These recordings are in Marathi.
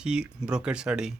ही ब्रोकेट साडी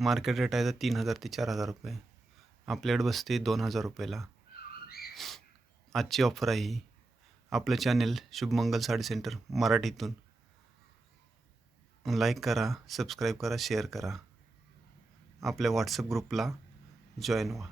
मार्केट रेट आहे तर तीन हजार ते चार हजार रुपये. आपल्याकडे बसते दोन हजार रुपयाला. आजची ऑफर आहे ही. आपलं चॅनेल शुभमंगल साडी सेंटर मराठीतून. लाईक करा सबस्क्राईब करा शेअर करा. आपल्या व्हॉट्सअप ग्रुपला जॉईन व्हा.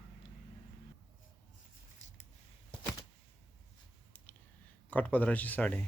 काठपदराची साडी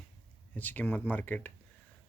याची किंमत मार्केट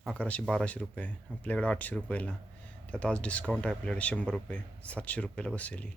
अकराशे बाराशे रुपये. आपल्याकडे आठशे रुपयाला. त्यात आज डिस्काउंट आहे आपल्याकडे शंभर रुपये. सातशे रुपयाला बसेल ही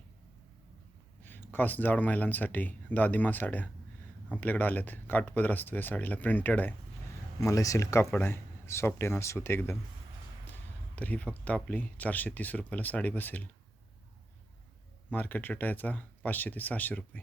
खास जाड महिलांसाठी दादिमा साड्या आपल्याकडे आल्यात. काठपदर असतो या साडीला. प्रिंटेड आहे. मलाई सिल्क कापड आहे. सॉफ्ट येणार सूत एकदम. तर ही फक्त आपली चारशे तीस रुपयाला साडी बसेल. मार्केट रेट याचा पाचशे ते सहाशे रुपये.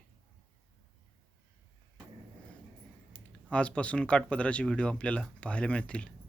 आजपासून काठपदराचे व्हिडिओ आपल्याला पाहायला मिळतील.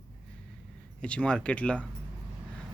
याची मार्केटला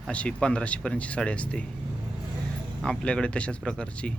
अशी पंधराशेपर्यंतची साडी असते. आपल्याकडे तशाच प्रकारची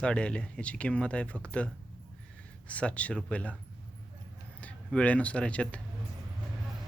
साडी आल्या. याची किंमत आहे फक्त सातशे रुपयाला. वेळेनुसार याच्यात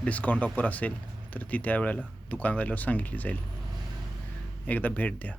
डिस्काउंट ऑफर असेल तर ती त्यावेळेला दुकानवाल्यावर सांगितली जाईल. एकदा भेट द्या.